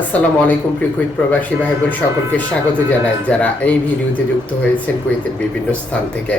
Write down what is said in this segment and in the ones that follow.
আসসালামু আলাইকুম, প্রিয় কুয়েত প্রবাসী ভাই বোন সকলকে স্বাগত জানাই। যারা এই ভিডিওতে যুক্ত হয়েছেন কুয়েতের বিভিন্ন স্থান থেকে।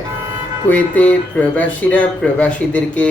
কুয়েতে প্রবাসীরা প্রবাসীদেরকে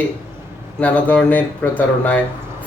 নানা ধরনের প্রতারণায়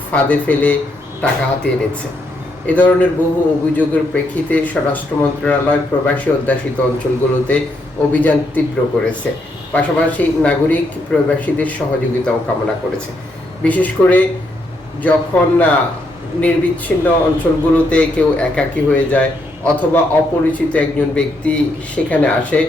ফাঁদে ফেলে টাকা হাতিয়ে নিচ্ছে এ ধরনের বহু অভিযোগের প্রেক্ষিতে স্বরাষ্ট্র মন্ত্রণালয় প্রবাসী অধ্যাসিত অঞ্চলগুলোতে অভিযান তীব্র করেছে। পাশাপাশি নাগরিক প্রবাসীদের সহযোগিতাও কামনা করেছে। বিশেষ করে যখন নির্বিচ্ছিন্ন অঞ্চলগুলোতে কেউ একাকী হয়ে যায় অথবা অপরিচিত একজন ব্যক্তি সেখানে আসে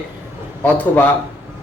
অথবা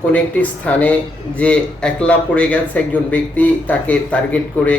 কোনো একটি স্থানে যে একলা পড়ে গেছে একজন ব্যক্তি তাকে টার্গেট করে।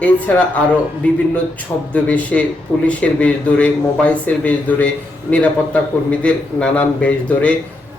এছাড়া আরও বিভিন্ন ছদ্মবেশে পুলিশের বেশ ধরে মোবাইলসের বেশ ধরে নিরাপত্তা কর্মীদের নানান বেশ ধরে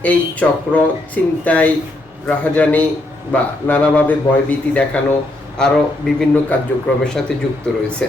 এই চক্র চিন্তায় রাহাজানি বা নানাভাবে ভয়ভীতি দেখানো আরও বিভিন্ন কার্যক্রমের সাথে যুক্ত রয়েছে।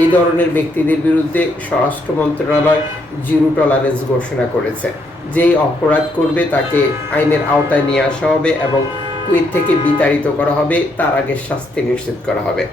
এই ধরনের ব্যক্তিদের বিরুদ্ধে স্বরাষ্ট্র মন্ত্রণালয় জিরো টলারেন্স ঘোষণা করেছে। যেই অপরাধ করবে তাকে আইনের আওতায় নিয়ে আসা হবে এবং কুয়েত থেকে বিতাড়িত করা হবে, তার আগে শাস্তি নিশ্চিত করা হবে।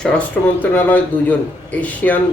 স্বরাষ্ট্র মন্ত্রণালয় দুজন এশিয়ান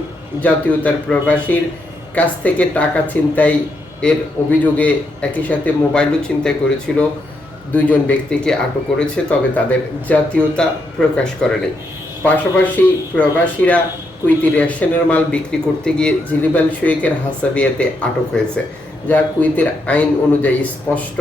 জাতীয়তার প্রবাসীর কাছ থেকে টাকা ছিনতাই এর অভিযোগে একই সাথে মোবাইলও ছিনতাই করেছিল। দুজন ব্যক্তিকে আটক করেছে, তবে তাদের জাতীয়তা প্রকাশ করেনি। পাশাপাশি প্রবাসীরা কুইতি রেশনের মাল বিক্রি করতে গিয়ে জিলিবাল শোয়েকের হাসাবিয়াতে আটক হয়েছে, যা কুইতের আইন অনুযায়ী স্পষ্ট,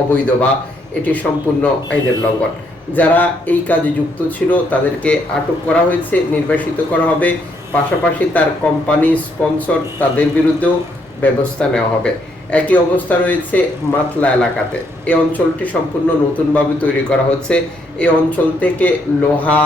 অবৈধ বা এটি সম্পূর্ণ আইনের লঙ্ঘন। যারা এই কাজে যুক্ত ছিল, তাদেরকে আটক করা হয়েছে, নির্বাসিত করা হবে। পাশাপাশি তার কোম্পানি স্পন্সর তাদের বিরুদ্ধেও ব্যবস্থা নেওয়া হবে। একই অবস্থা রয়েছে মাতলা এলাকাতে। এই অঞ্চলটি সম্পূর্ণ নতুনভাবে তৈরি করা হচ্ছে। এই অঞ্চল থেকে লোহা,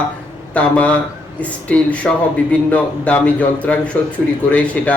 তামা স্টিল সহ বিভিন্ন দামি যন্ত্রাংশ চুরি করে সেটা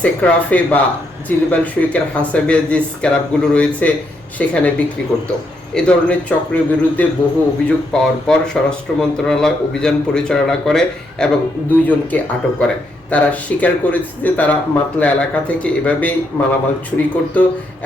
সেক্রাফে বা জিলবাল শুইকের হাসাবে যে স্ক্যারাপগুলো রয়েছে সেখানে বিক্রি করত। এ ধরনের চক্রের বিরুদ্ধে বহু অভিযোগ পাওয়ার পর স্বরাষ্ট্র মন্ত্রণালয় অভিযান পরিচালনা করে এবং দুইজনকে আটক করে। তারা স্বীকার করেছে যে তারা মাতলা এলাকা থেকে এভাবেই মালামাল চুরি করত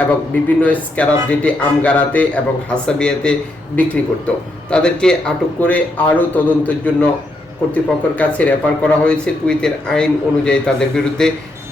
এবং বিভিন্ন স্ক্যারাপ যেটি আমগারাতে এবং হাসাবিয়াতে বিক্রি করত। তাদেরকে আটক করে আরও তদন্তের জন্য কর্তৃপক্ষের কাছে রেফার করা হয়েছে কুইতের আইন অনুযায়ী তাদের বিরুদ্ধে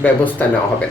ব্যবস্থা নেওয়া হবে।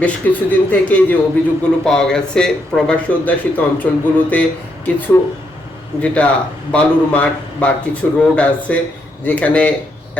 বেশ কিছুদিন থেকেই যে অভিযোগগুলো পাওয়া গেছে, প্রবাসী অধ্যাসিত অঞ্চলগুলোতে কিছু যেটা বালুর মাঠ বা কিছু রোড আছে, যেখানে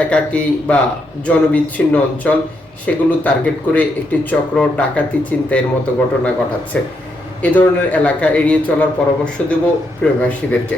একাকী বা জনবিচ্ছিন্ন অঞ্চল, সেগুলো টার্গেট করে একটি চক্র ডাকাতি চিন্তায়ের মতো ঘটনা ঘটাচ্ছে। এ ধরনের এলাকা এড়িয়ে চলার পরামর্শ দেব প্রবাসীদেরকে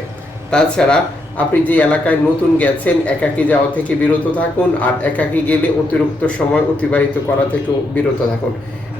তাছাড়া আপনি যে এলাকায় নতুন গেছেন, একাকী যাওয়া থেকে বিরত থাকুন আর একাকী গেলে অতিরিক্ত সময় অতিবাহিত করা থেকেও বিরত থাকুন।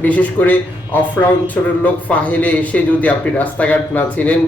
বিশেষ করে অফরা অঞ্চলের লোক ফাহিলে এসে যদি আপনি রাস্তাঘাট না চিনেন,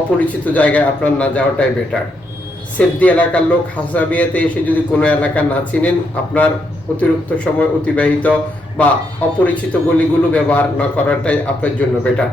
অপরিচিত জায়গায় আপনার না যাওয়াটাই বেটার সেফদি এলাকার লোক হাসাবিয়াতে এসে যদি কোনো এলাকা না চিনেন, আপনার অতিরিক্ত সময় অতিবাহিত বা অপরিচিত গলিগুলো ব্যবহার না করাটাই আপনার জন্য বেটার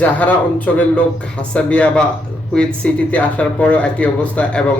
জাহারা অঞ্চলের লোক হাসাবিয়া বা কুয়েত সিটিতে আসার পরও একই অবস্থা এবং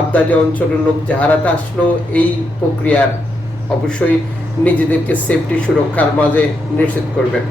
আবদালি অঞ্চলের লোক জাহারাতে আসলেও এই প্রক্রিয়ার। অবশ্যই নিজেদেরকে সেফটি সুরক্ষার মাঝে নিশ্চিত করবেন।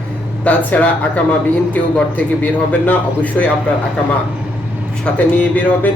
তাছাড়া আকামাবিহীন কেউ ঘর থেকে বের হবেন না। অবশ্যই আপনার আকামা সাথে নিয়ে বের হবেন।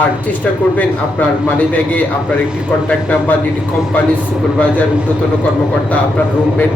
আর চেষ্টা করবেন আপনার মানি ব্যাগে আপনার একটি কন্ট্যাক্ট নাম্বার যেটি কোম্পানির সুপারভাইজার ঊর্ধ্বতন কর্মকর্তা, আপনার রুমমেট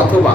অথবা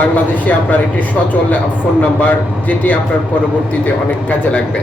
বাংলাদেশে আপনার একটি সচল ফোন নাম্বার, যেটি আপনার পরবর্তীতে অনেক কাজে লাগবে।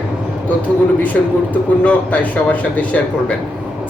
তথ্যগুলো ভীষণ গুরুত্বপূর্ণ, তাই সবার সাথে শেয়ার করবেন।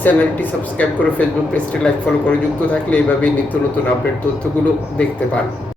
চ্যানেলটি সাবস্ক্রাইব করে ফেসবুক পেজটি লাইক ফলো করে যুক্ত থাকলে এইভাবেই নিত্য নতুন আপডেট তথ্যগুলো দেখতে পান।